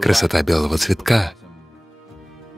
Красота белого цветка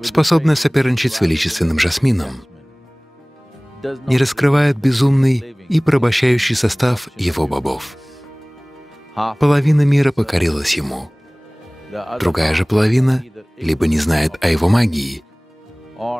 способна соперничать с величественным жасмином, не раскрывает безумный и порабощающий состав его бобов. Половина мира покорилась ему. Другая же половина либо не знает о его магии,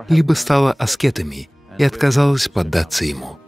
либо стала аскетами и отказалась поддаться ему.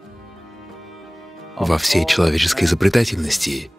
Во всей человеческой изобретательности,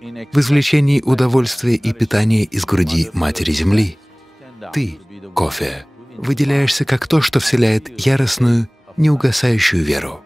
в извлечении удовольствия и питания из груди Матери Земли, ты, кофе, выделяешься как то, что вселяет яростную, неугасающую веру.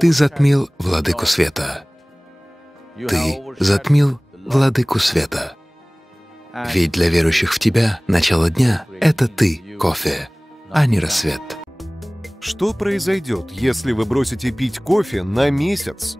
Ты затмил владыку света. Ты затмил владыку света. Ведь для верующих в тебя начало дня — это ты, кофе, а не рассвет. Что произойдет, если вы бросите пить кофе на месяц?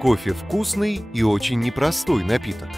Кофе вкусный и очень непростой напиток.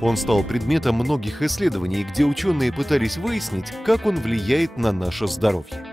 Он стал предметом многих исследований, где ученые пытались выяснить, как он влияет на наше здоровье.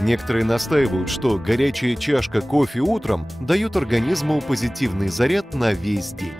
Некоторые настаивают, что горячая чашка кофе утром дает организму позитивный заряд на весь день.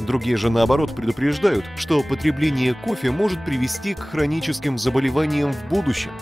Другие же наоборот предупреждают, что потребление кофе может привести к хроническим заболеваниям в будущем.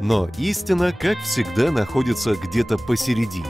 Но истина, как всегда, находится где-то посередине.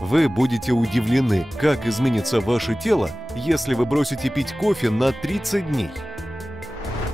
Вы будете удивлены, как изменится ваше тело, если вы бросите пить кофе на 30 дней.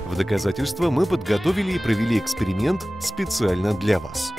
В доказательство мы подготовили и провели эксперимент специально для вас.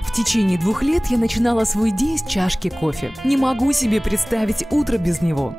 В течение двух лет я начинала свой день с чашки кофе. Не могу себе представить утро без него.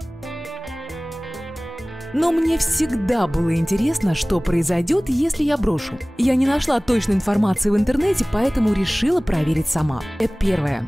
Но мне всегда было интересно, что произойдет, если я брошу. Я не нашла точной информации в интернете, поэтому решила проверить сама. Это первое.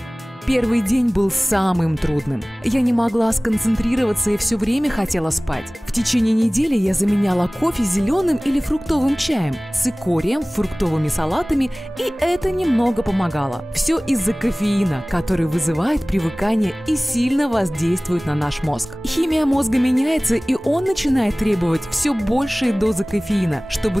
Первый день был самым трудным. Я не могла сконцентрироваться и все время хотела спать. В течение недели я заменяла кофе зеленым или фруктовым чаем, цикорием, фруктовыми салатами, и это немного помогало. Все из-за кофеина, который вызывает привыкание и сильно воздействует на наш мозг. Химия мозга меняется, и он начинает требовать все большие дозы кофеина, чтобы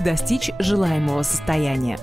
достичь желаемого состояния.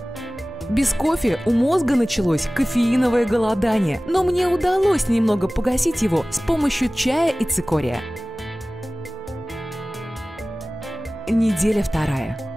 Без кофе у мозга началось кофеиновое голодание, но мне удалось немного погасить его с помощью чая и цикория. Неделя вторая.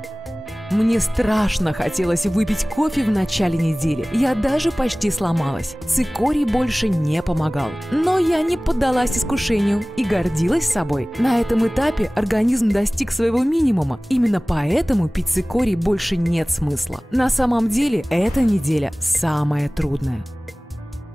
Мне страшно хотелось выпить кофе в начале недели. Я даже почти сломалась. Цикорий больше не помогал. Но я не поддалась искушению и гордилась собой. На этом этапе организм достиг своего минимума. Именно поэтому пить цикорий больше нет смысла. На самом деле эта неделя самая трудная.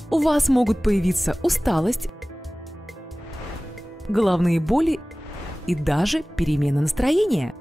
У вас могут появиться усталость, головные боли и даже перемена настроения –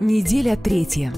Неделя третья.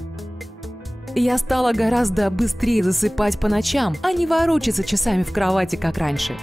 Я стала гораздо быстрее засыпать по ночам, а не ворочаться часами в кровати, как раньше.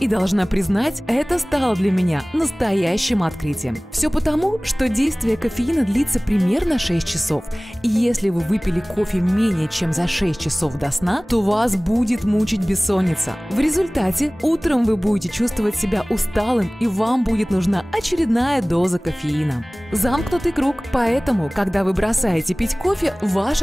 И должна признать, это стало для меня настоящим открытием. Все потому, что действие кофеина длится примерно 6 часов. И если вы выпили кофе менее чем за 6 часов до сна, то вас будет мучить бессонница. В результате утром вы будете чувствовать себя усталым и вам будет нужна очередная доза кофеина. Замкнутый круг, поэтому, когда вы бросаете пить кофе, ваш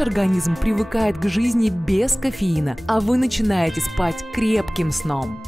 организм привыкает к жизни без кофеина, а вы начинаете спать крепким сном.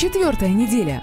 Четвертая неделя.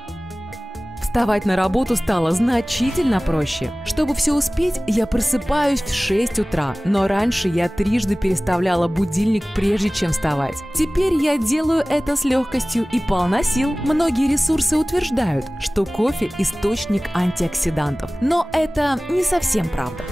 Вставать на работу стало значительно проще. Чтобы все успеть, я просыпаюсь в 6 утра, но раньше я трижды переставляла будильник, прежде чем вставать. Теперь я делаю это с легкостью и полна сил. Многие ресурсы утверждают, что кофе – источник антиоксидантов, но это не совсем правда.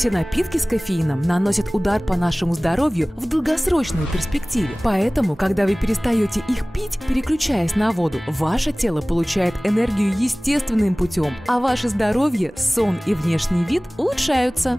Все напитки с кофеином наносят удар по нашему здоровью в долгосрочной перспективе. Поэтому, когда вы перестаете их пить, переключаясь на воду, ваше тело получает энергию естественным путем, а ваше здоровье, сон и внешний вид улучшаются.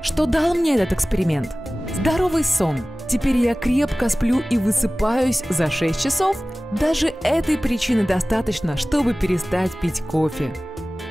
Что дал мне этот эксперимент? Здоровый сон. Теперь я крепко сплю и высыпаюсь за 6 часов. Даже этой причины достаточно, чтобы перестать пить кофе.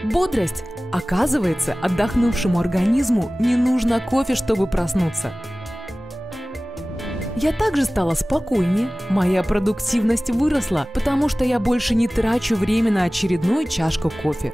Бодрость. Оказывается, отдохнувшему организму не нужно кофе, чтобы проснуться. Я также стала спокойнее, моя продуктивность выросла, потому что я больше не трачу время на очередную чашку кофе.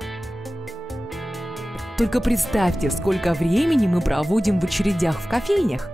Только представьте, сколько времени мы проводим в очередях в кофейнях.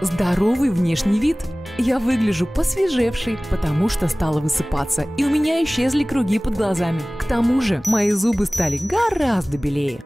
Здоровый внешний вид. Я выгляжу посвежевшей, потому что стала высыпаться, и у меня исчезли круги под глазами. К тому же мои зубы стали гораздо белее.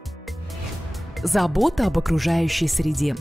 Забота об окружающей среде.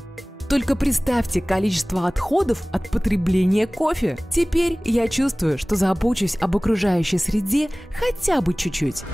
Только представьте количество отходов от потребления кофе. Теперь я чувствую, что забочусь об окружающей среде хотя бы чуть-чуть.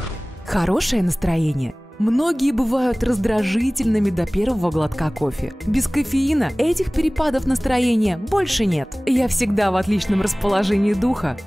Хорошее настроение Многие бывают раздражительными до первого глотка кофе. Без кофеина этих перепадов настроения больше нет. Я всегда в отличном расположении духа.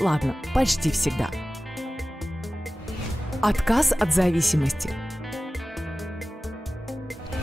Ладно, почти всегда. Отказ от зависимости.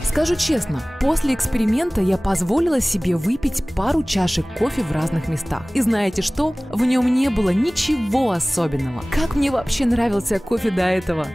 Скажу честно, после эксперимента я позволила себе выпить пару чашек кофе в разных местах. И знаете что? В нем не было ничего особенного. Как мне вообще нравился кофе до этого?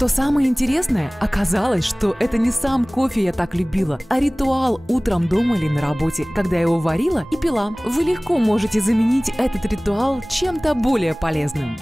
Что самое интересное, оказалось, что это не сам кофе я так любила, а ритуал утром дома или на работе, когда я его варила и пила. Вы легко можете заменить этот ритуал чем-то более полезным.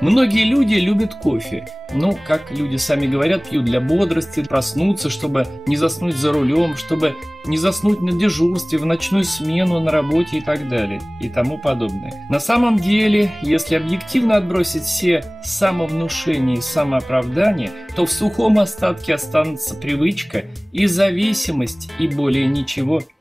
Многие люди любят кофе. Ну, как люди сами говорят, пьют для бодрости, проснуться, чтобы не заснуть за рулем, чтобы не заснуть на дежурстве, в ночную смену, на работе и так далее, и тому подобное. На самом деле, если объективно отбросить все самовнушения и самооправдания, то в сухом остатке останется привычка и зависимость, и более ничего –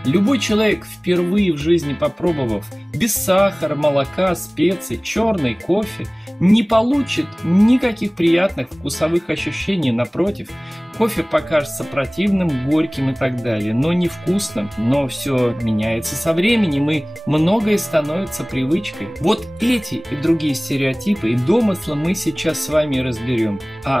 Любой человек, впервые в жизни попробовав без сахара, молока, специй, черный кофе, не получит никаких приятных вкусовых ощущений, напротив, кофе покажется противным, горьким и так далее, но невкусным. Но все меняется со временем, и многое становится привычкой. Вот эти и другие стереотипы и домыслы мы сейчас с вами разберем, а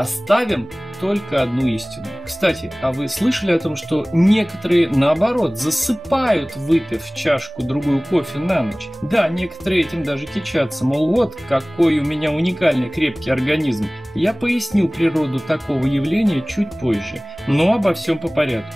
оставим только одну истину. Кстати, а вы слышали о том, что некоторые, наоборот, засыпают, выпив чашку другую кофе на ночь? Да, некоторые этим даже кичатся, мол, вот какой у меня уникальный крепкий организм. Я поясню природу такого явления чуть позже, но обо всем по порядку.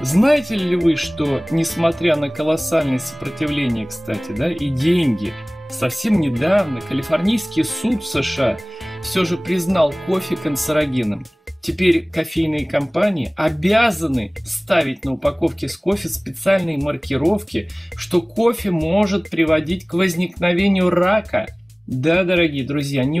Знаете ли вы, что, несмотря на колоссальное сопротивление, кстати, да, и деньги, совсем недавно калифорнийский суд США все же признал кофе канцерогеном. Теперь кофейные компании обязаны ставить на упаковке с кофе специальные маркировки, что кофе может приводить к возникновению рака. Да, дорогие друзья, не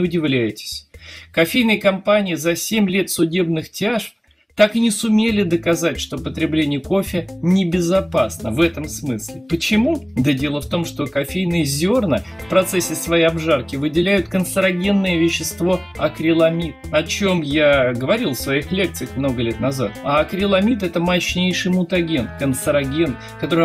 удивляйтесь. Кофейные компании за 7 лет судебных тяжб так и не сумели доказать, что потребление кофе небезопасно в этом смысле. Почему? Да дело в том, что кофейные зерна в процессе своей обжарки выделяют канцерогенное вещество акриламид, о чем я говорил в своих лекциях много лет назад. А акриламид это мощнейший мутаген, канцероген, который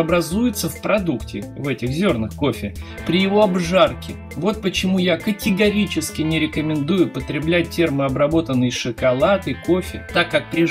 образуется в продукте, в этих зернах кофе, при его обжарке. Вот почему я категорически не рекомендую потреблять термообработанный шоколад и кофе, так как при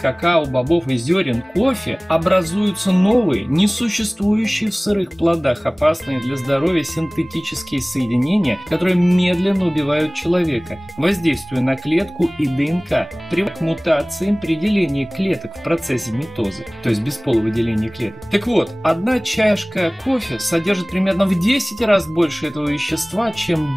какао, бобов и зерен кофе образуются новые, несуществующие в сырых плодах, опасные для здоровья синтетические соединения, которые медленно убивают человека, воздействуя на клетку и ДНК, к мутациям при делении клеток в процессе митозы, то есть бесполого деления клеток. Так вот, одна чашка кофе содержит примерно в 10 раз больше этого вещества, чем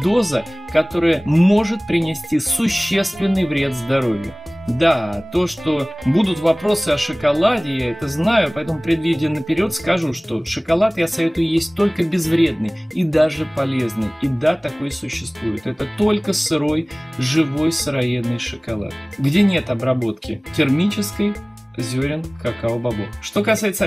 доза, которая может принести существенный вред здоровью. Да, то, что будут вопросы о шоколаде, я это знаю, поэтому предвидя наперед скажу, что шоколад я советую есть только безвредный и даже полезный. И да, такой существует. Это только сырой, живой сыроедный шоколад, где нет обработки термической, зерен какао-бобов. Что касается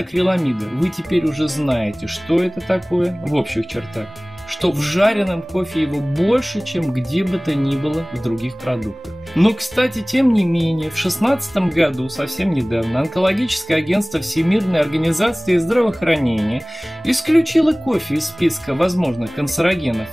акриламида, вы теперь уже знаете, что это такое в общих чертах что в жареном кофе его больше, чем где бы то ни было в других продуктах. Но, кстати, тем не менее, в 2016 году, совсем недавно, онкологическое агентство Всемирной организации здравоохранения исключило кофе из списка возможных канцерогенов.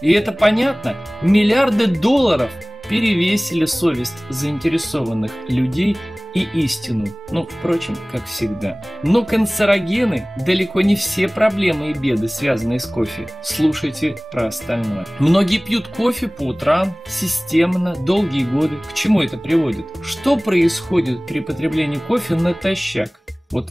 И это понятно, миллиарды долларов перевесили совесть заинтересованных людей и истину. Ну, впрочем, как всегда. Но канцерогены далеко не все проблемы и беды, связанные с кофе. Слушайте про остальное. Многие пьют кофе по утрам, системно, долгие годы. К чему это приводит? Что происходит при потреблении кофе натощак? Вот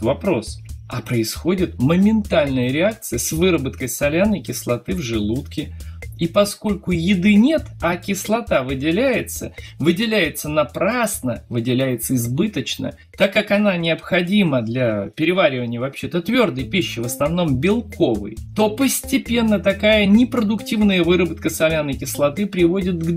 вопрос а происходит моментальная реакция с выработкой соляной кислоты в желудке, И поскольку еды нет, а кислота выделяется, выделяется напрасно, выделяется избыточно, так как она необходима для переваривания вообще-то твердой пищи, в основном белковой, то постепенно такая непродуктивная выработка соляной кислоты приводит к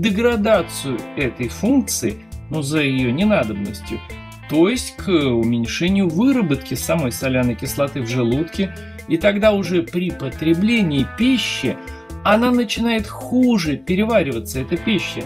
деградацию этой функции, ну за ее ненадобностью, то есть к уменьшению выработки самой соляной кислоты в желудке, и тогда уже при потреблении пищи она начинает хуже перевариваться, эта пища.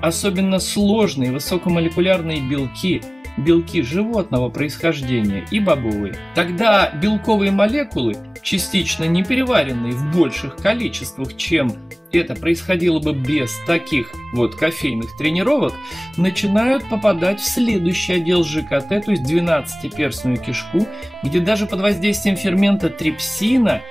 Особенно сложные высокомолекулярные белки, белки животного происхождения и бобовые. Тогда белковые молекулы, частично не переваренные в больших количествах, чем это происходило бы без таких вот кофейных тренировок, начинают попадать в следующий отдел ЖКТ, то есть 12-перстную кишку, где даже под воздействием фермента трипсина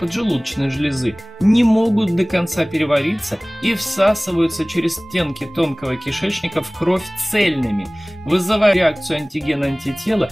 поджелудочной железы не могут до конца перевариться и всасываются через стенки тонкого кишечника в кровь цельными, вызывая реакцию антигена-антитела.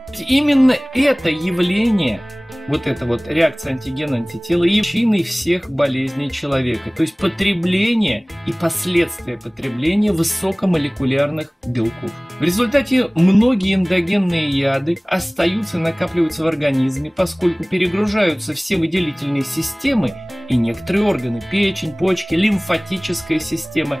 Именно это явление вот эта вот реакция антигена-антитела и причиной всех болезней человека. То есть потребление и последствия потребления высокомолекулярных белков. В результате многие эндогенные яды остаются накапливаются в организме, поскольку перегружаются все выделительные системы и некоторые органы – печень, почки, лимфатическая система.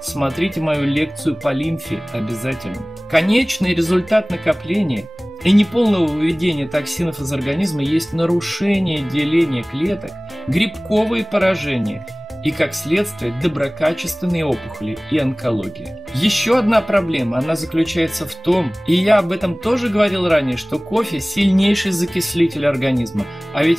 Смотрите мою лекцию по лимфе обязательно. Конечный результат накопления и неполного выведения токсинов из организма есть нарушение деления клеток, грибковые поражения и, как следствие, доброкачественные опухоли и онкология. Еще одна проблема, она заключается в том, и я об этом тоже говорил ранее, что кофе – сильнейший закислитель организма, а ведь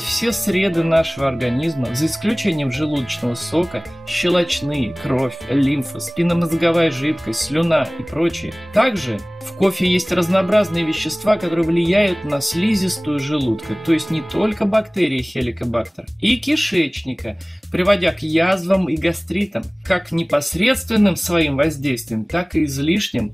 все среды нашего организма, за исключением желудочного сока, щелочные, кровь, лимфа, спинномозговая жидкость, слюна и прочее. Также в кофе есть разнообразные вещества, которые влияют на слизистую желудка, то есть не только бактерии хеликобактер, и кишечника, приводя к язвам и гастритам, как непосредственным своим воздействием, так и излишним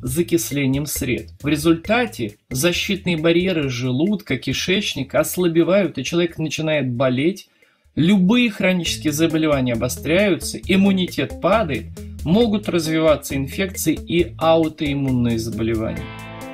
закислением сред. В результате защитные барьеры желудка, кишечника ослабевают, и человек начинает болеть, любые хронические заболевания обостряются, иммунитет падает, могут развиваться инфекции и аутоиммунные заболевания.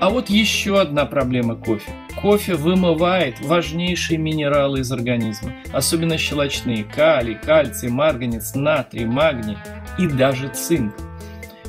А вот еще одна проблема кофе. Кофе вымывает важнейшие минералы из организма, особенно щелочные – калий, кальций, марганец, натрий, магний и даже цинк.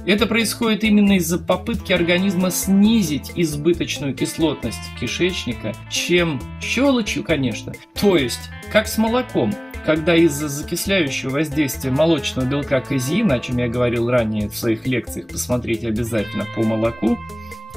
Это происходит именно из-за попытки организма снизить избыточную кислотность кишечника, чем щелочью, конечно. То есть, как с молоком, когда из-за закисляющего воздействия молочного белка казеина, о чем я говорил ранее в своих лекциях, посмотрите обязательно по молоку,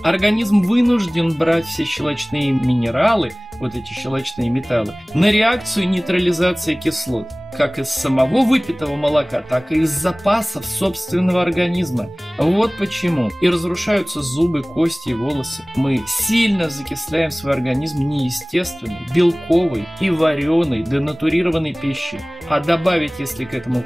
Организм вынужден брать все щелочные минералы, вот эти щелочные металлы, на реакцию нейтрализации кислот, как из самого выпитого молока, так и из запасов собственного организма. Вот почему и разрушаются зубы, кости и волосы. Мы сильно закисляем свой организм неестественной, белковой и вареной, денатурированной пищей. А добавить, если к этому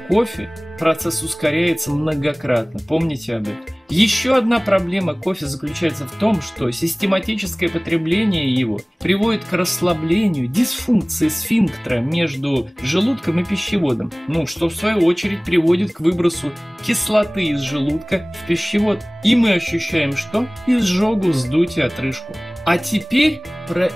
кофе, процесс ускоряется многократно. Помните об этом. Еще одна проблема кофе заключается в том, что систематическое потребление его приводит к расслаблению, дисфункции сфинктера между желудком и пищеводом, ну, что в свою очередь приводит к выбросу кислоты из желудка в пищевод. И мы ощущаем что? Изжогу, сдутие, отрыжку. А теперь про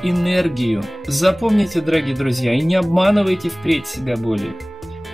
энергию. Запомните, дорогие друзья, и не обманывайте впредь себя более.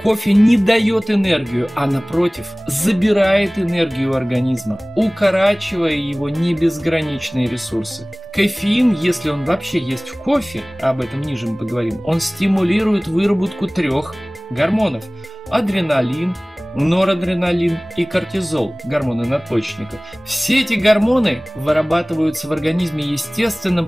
Кофе не дает энергию, а напротив, забирает энергию организма, укорачивая его не безграничные ресурсы. Кофеин, если он вообще есть в кофе, об этом ниже мы поговорим, он стимулирует выработку трех гормонов – адреналин, норадреналин и кортизол, гормоны надпочечника. Все эти гормоны вырабатываются в организме естественным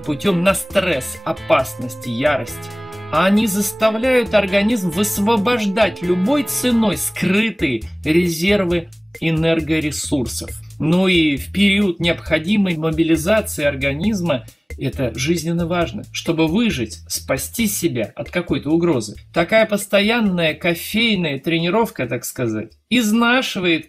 путем на стресс, опасность, ярость они заставляют организм высвобождать любой ценой скрытые резервы энергоресурсов. Ну и в период необходимой мобилизации организма это жизненно важно, чтобы выжить, спасти себя от какой-то угрозы. Такая постоянная кофейная тренировка, так сказать, изнашивает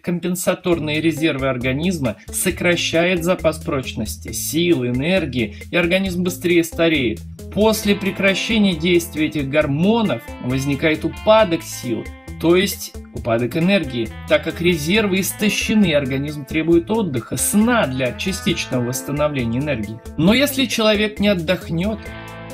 компенсаторные резервы организма, сокращает запас прочности, сил, энергии, и организм быстрее стареет. После прекращения действия этих гормонов возникает упадок сил, то есть упадок энергии, так как резервы истощены, организм требует отдыха, сна для частичного восстановления энергии. Но если человек не отдохнет,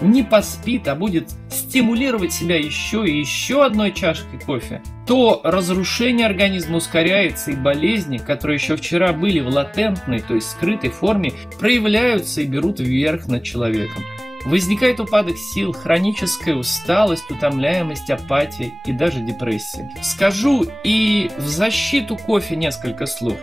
не поспит, а будет стимулировать себя еще и еще одной чашкой кофе, то разрушение организма ускоряется, и болезни, которые еще вчера были в латентной, то есть скрытой форме, проявляются и берут вверх над человеком. Возникает упадок сил, хроническая усталость, утомляемость, апатия и даже депрессия. Скажу и в защиту кофе несколько слов.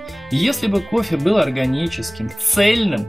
Если бы кофе был органическим, цельным,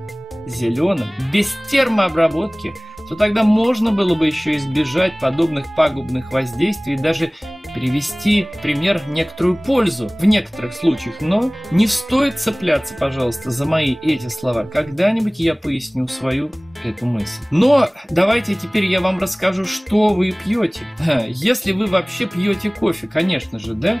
зеленым, без термообработки – то тогда можно было бы еще избежать подобных пагубных воздействий и даже привести в пример некоторую пользу в некоторых случаях. Но не стоит цепляться, пожалуйста, за мои эти слова. Когда-нибудь я поясню свою эту мысль. Но давайте теперь я вам расскажу, что вы пьете. Если вы вообще пьете кофе, конечно же, да?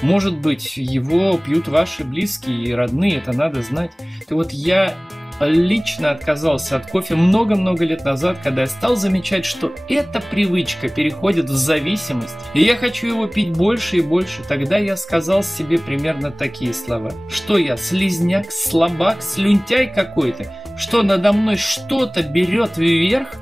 Может быть, его пьют ваши близкие и родные, это надо знать. То вот я лично отказался от кофе много-много лет назад, когда я стал замечать, что эта привычка переходит в зависимость, и я хочу его пить больше и больше. Тогда я сказал себе примерно такие слова. Что я, слизняк, слабак, слюнтяй какой-то? Что надо мной что-то берет вверх,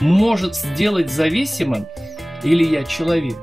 может сделать зависимым? Или я человек?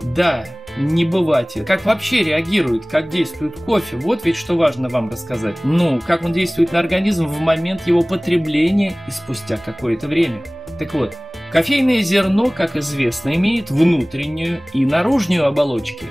Да, не бывать. Как вообще реагирует, как действует кофе? Вот ведь что важно вам рассказать. Ну, как он действует на организм в момент его потребления и спустя какое-то время. Так вот, кофейное зерно, как известно, имеет внутреннюю и наружную оболочки.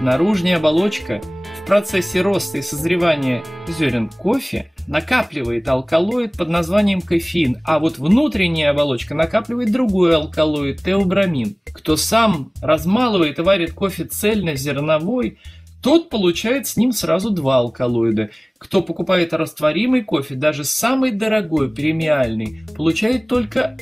Наружная оболочка процессе роста и созревания зерен кофе накапливает алкалоид под названием кофеин, а вот внутренняя оболочка накапливает другой алкалоид – теобрамин. Кто сам размалывает и варит кофе цельно-зерновой, тот получает с ним сразу два алкалоида. Кто покупает растворимый кофе, даже самый дорогой, премиальный, получает только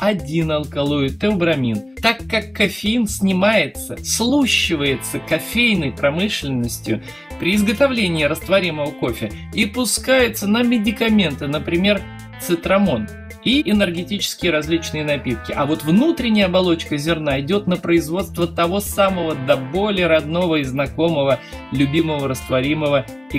один алкалоид – теобрамин. Так как кофеин снимается, слущивается кофейной промышленностью при изготовлении растворимого кофе и пускается на медикаменты, например, цитрамон – и энергетические различные напитки. А вот внутренняя оболочка зерна идет на производство того самого до боли родного и знакомого, любимого растворимого и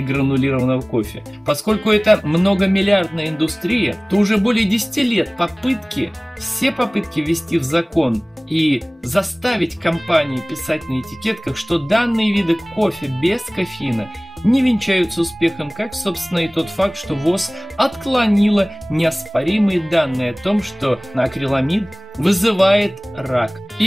гранулированного кофе. Поскольку это многомиллиардная индустрия, то уже более 10 лет попытки, все попытки ввести в закон и заставить компании писать на этикетках, что данные виды кофе без кофеина не венчаются успехом, как, собственно, и тот факт, что ВОЗ отклонила неоспоримые данные о том, что акриламид вызывает рак. И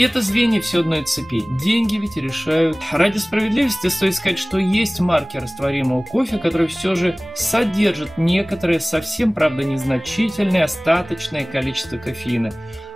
это звенья все одной цепи. Деньги ведь решают. Ради справедливости стоит сказать, что есть марки растворимого кофе, которые все же содержат некоторое, совсем, правда, незначительное, остаточное количество кофеина.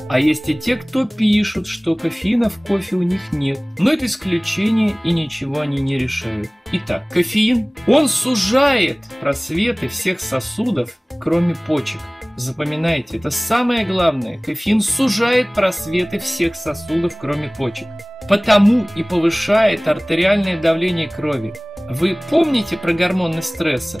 А есть и те, кто пишут, что кофеина в кофе у них нет. Но это исключение и ничего они не решают. Итак, кофеин, он сужает просветы всех сосудов, кроме почек. Запоминайте, это самое главное. Кофеин сужает просветы всех сосудов, кроме почек. Потому и повышает артериальное давление крови. Вы помните про гормоны стресса?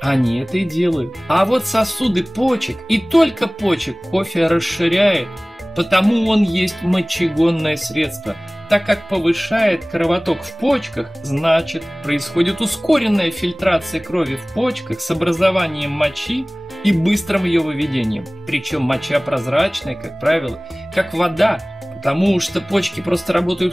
Они это и делают. А вот сосуды почек и только почек кофе расширяет, потому он есть мочегонное средство. Так как повышает кровоток в почках, значит происходит ускоренная фильтрация крови в почках с образованием мочи и быстрым ее выведением. Причем моча прозрачная, как правило, как вода, потому что почки просто работают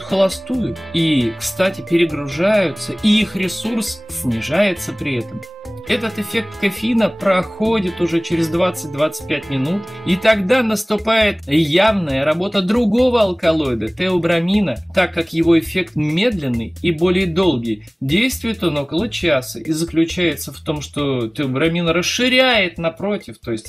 холостую и, кстати, перегружаются, и их ресурс снижается при этом. Этот эффект кофеина проходит уже через 20-25 минут, и тогда наступает явная работа другого алкалоида, теобрамина, так как его эффект медленный и более долгий. Действует он около часа и заключается в том, что теобрамин расширяет напротив, то есть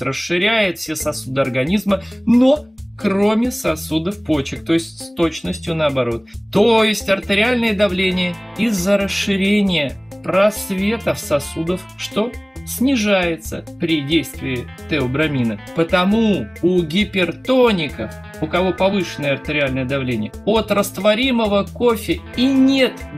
расширяет все сосуды организма, но кроме сосудов почек, то есть с точностью наоборот. То есть артериальное давление из-за расширения просветов сосудов, что снижается при действии теобрамина. Потому у гипертоников, у кого повышенное артериальное давление, от растворимого кофе и нет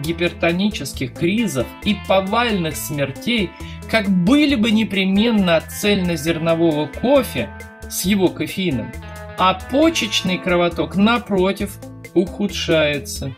гипертонических кризов и повальных смертей, как были бы непременно от цельнозернового кофе с его кофеином. А почечный кровоток, напротив, ухудшается.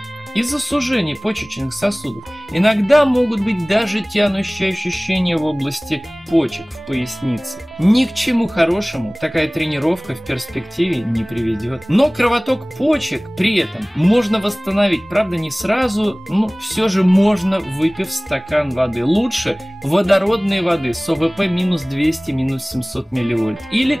Из-за сужения почечных сосудов. Иногда могут быть даже тянущие ощущения в области почек в пояснице. Ни к чему хорошему такая тренировка в перспективе не приведет. Но кровоток почек при этом можно восстановить, правда не сразу, но все же можно, выпив стакан воды. Лучше водородной воды с ОВП минус 200, минус 700 милливольт или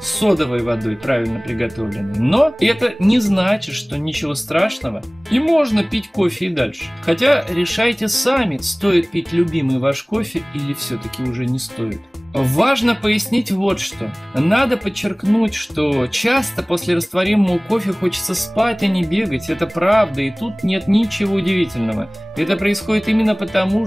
содовой водой, правильно приготовленной. Но это не значит, что ничего страшного и можно пить кофе и дальше. Хотя решайте сами, стоит пить любимый ваш кофе или все-таки уже не стоит. Важно пояснить вот что. Надо подчеркнуть, что часто после растворимого кофе хочется спать, а не бегать. Это правда, и тут нет ничего удивительного. Это происходит именно потому,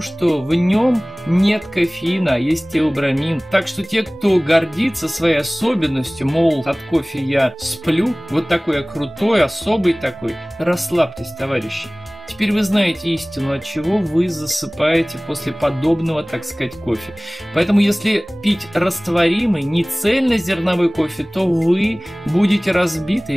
что в нем нет кофеина, а есть теобрамин. Так что те, кто гордится своей особенностью, мол, от кофе я сплю, вот такой я крутой, особый такой, расслабьтесь, товарищи. Теперь вы знаете истину, от чего вы засыпаете после подобного, так сказать, кофе. Поэтому если пить растворимый, не цельнозерновой кофе, то вы будете разбиты,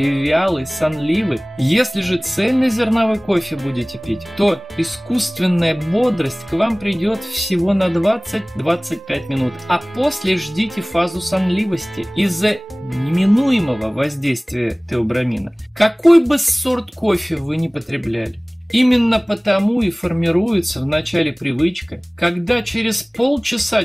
вялый, сонливый. Если же цельнозерновой кофе будете пить, то искусственная бодрость к вам придет всего на 20-25 минут, а после ждите фазу сонливости из-за неминуемого воздействия теобрамина. Какой бы сорт кофе вы не потребляли, Именно потому и формируется в начале привычка, когда через полчаса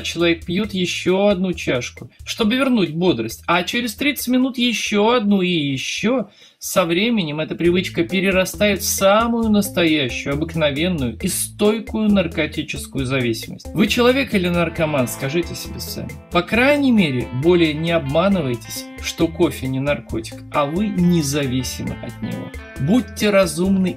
человек пьет еще одну чашку, чтобы вернуть бодрость, а через 30 минут еще одну и еще, со временем эта привычка перерастает в самую настоящую, обыкновенную и стойкую наркотическую зависимость. Вы человек или наркоман, скажите себе сами. По крайней мере, более не обманывайтесь, что кофе не наркотик, а вы независимы от него. Будьте разумны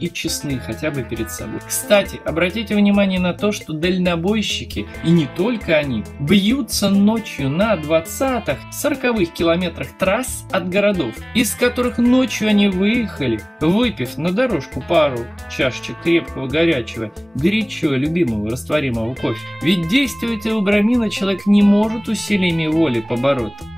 и честны хотя бы перед собой. Кстати, обратите внимание на то, что дальнобойщики, и не только они, бьются ночью на 20-х, 40-х километрах трасс от городов, из которых ночью они выехали, выпив на дорожку пару чашечек крепкого горячего, горячего любимого растворимого кофе. Ведь действие теобрамина человек не может усилиями воли побороть.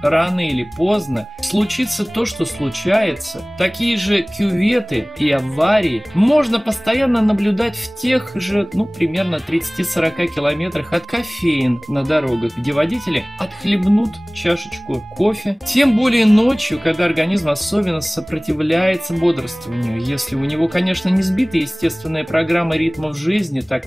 Рано или поздно случится то, что случается. Такие же кюветы и аварии можно постоянно наблюдать в тех же, ну, примерно 30-40 километрах от кофеин на дорогах, где водители отхлебнут чашечку кофе. Тем более ночью, когда организм особенно сопротивляется является бодрствованию, если у него, конечно, не сбита естественная программа ритмов жизни, так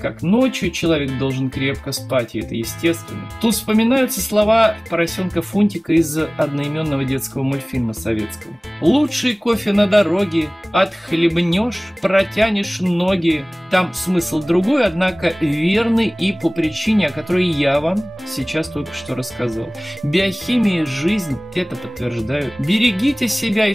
как ночью человек должен крепко спать, и это естественно. Тут вспоминаются слова поросенка Фунтика из одноименного детского мультфильма советского. «Лучший кофе на дороге, отхлебнешь, протянешь ноги». Там смысл другой, однако верный и по причине, о которой я вам сейчас только что рассказал. Биохимия и жизнь это подтверждают. Берегите себя и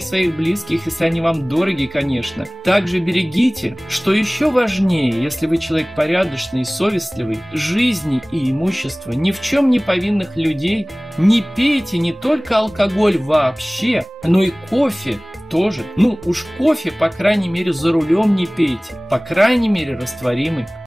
своих близких если они вам дороги, конечно. Также берегите, что еще важнее, если вы человек порядочный и совестливый, жизни и имущества ни в чем не повинных людей, не пейте не только алкоголь вообще, но и кофе, тоже. Ну уж кофе, по крайней мере, за рулем не пейте. По крайней мере, растворимый.